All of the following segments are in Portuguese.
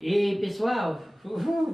E pessoal,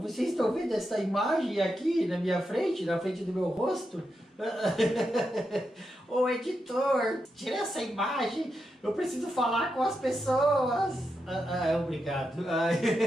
vocês estão vendo essa imagem aqui na minha frente, na frente do meu rosto? Ô editor, tira essa imagem, eu preciso falar com as pessoas. Ah, ah obrigado.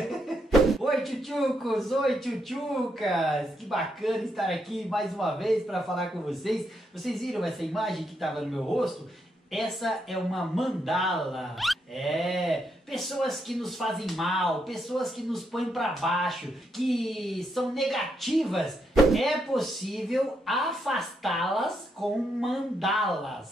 Oi tchutchucos, oi tchutchucas, que bacana estar aqui mais uma vez para falar com vocês. Vocês viram essa imagem que estava no meu rosto? Essa é uma mandala. É, pessoas que nos fazem mal, pessoas que nos põem para baixo, que são negativas, é possível afastá-las com mandalas.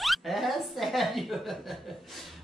É sério.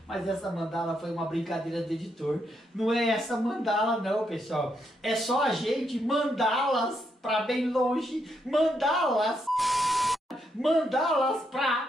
Mas essa mandala foi uma brincadeira do editor. Não é essa mandala não, pessoal. É só a gente mandá-las para bem longe, mandá-las mandá-las pra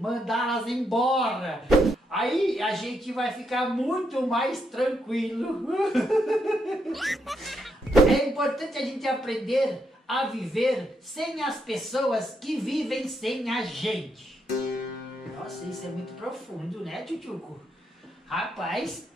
mandá-las embora. Aí a gente vai ficar muito mais tranquilo. é importante a gente aprender a viver sem as pessoas que vivem sem a gente. Nossa, isso é muito profundo, né, Tchutchuco? Rapaz,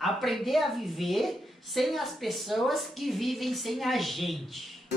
aprender a viver sem as pessoas que vivem sem a gente.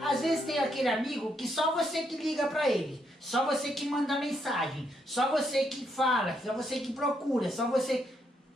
Às vezes tem aquele amigo que só você que liga para ele, só você que manda mensagem, só você que fala, só você que procura, só você.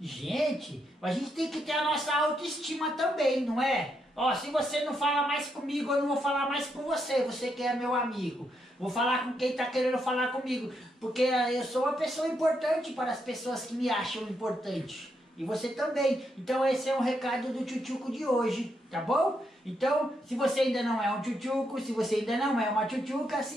Gente, a gente tem que ter a nossa autoestima também, não é? Ó, se você não fala mais comigo, eu não vou falar mais com você, você que é meu amigo. Vou falar com quem tá querendo falar comigo, porque eu sou uma pessoa importante para as pessoas que me acham importante. E você também. Então esse é um recado do tchutchuco de hoje, tá bom? Então, se você ainda não é um tchutchuco, se você ainda não é uma tchutchuca, se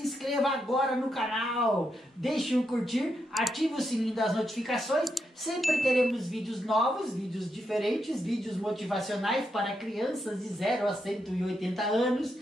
inscreva agora no canal. Deixe um curtir, ative o sininho das notificações. Sempre teremos vídeos novos, vídeos diferentes, vídeos motivacionais para crianças de 0 a 180 anos.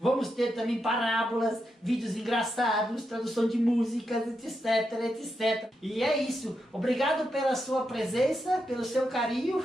Vamos ter também parábolas, vídeos engraçados, tradução de músicas, etc, etc. E é isso. Obrigado pela sua presença, pelo seu carinho.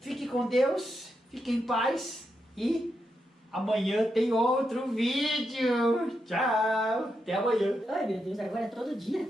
Fique com Deus, fique em paz e amanhã tem outro vídeo. Tchau, até amanhã. Ai meu Deus, agora é todo dia.